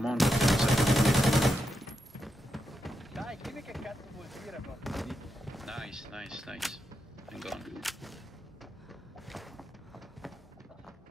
monte che non sa come dire. Dai, dimmi che cazzo vuol dire proprio. Nice, nice, nice. Hang on.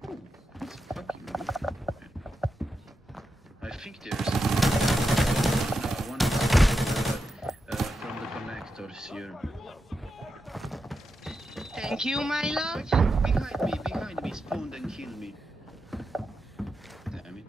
Ooh, it's fucking goofy. I think there's uh, one uh, uh, from the connectors here. Thank you, my love. Behind me, behind me, spawned and killed me. Damn it.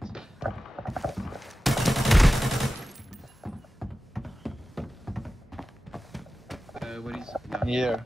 Uh, where is... Yeah. Here.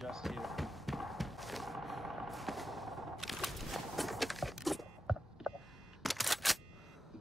Just here.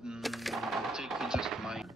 Mm, I'll take just mine.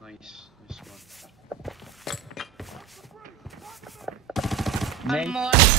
Nice, nice one. More.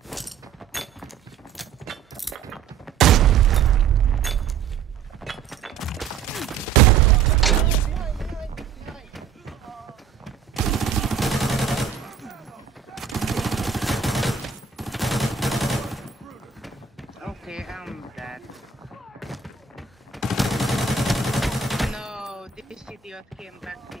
sitios que impacten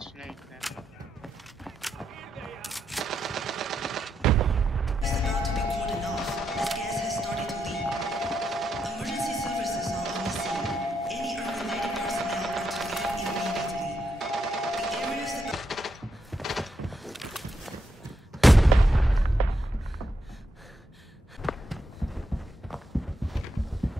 しないとダだ。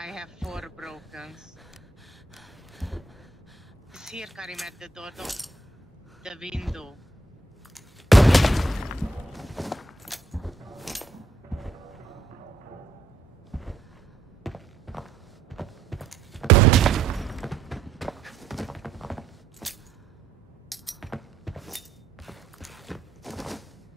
I have four brokens. It's here, Karim, at the door the window.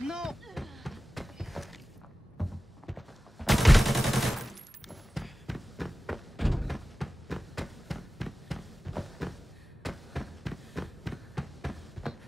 No!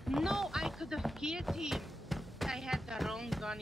No, I could have killed him. I had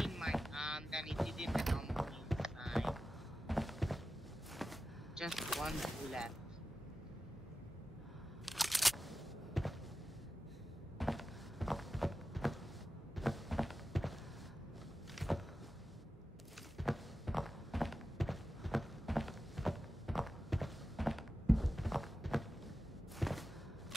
wrong my hand and it didn't come inside. Just one bullet.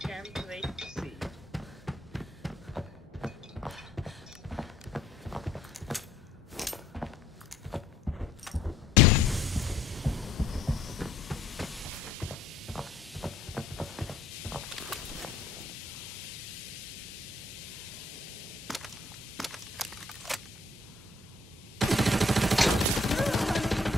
Can't wait to see.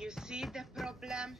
You see the problem?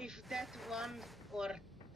If that one or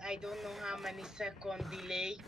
I don't know how many second delay.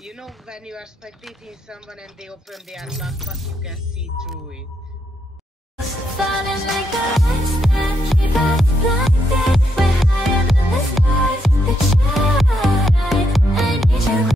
You know when you are spectating someone and they open their backpack, you can see through it.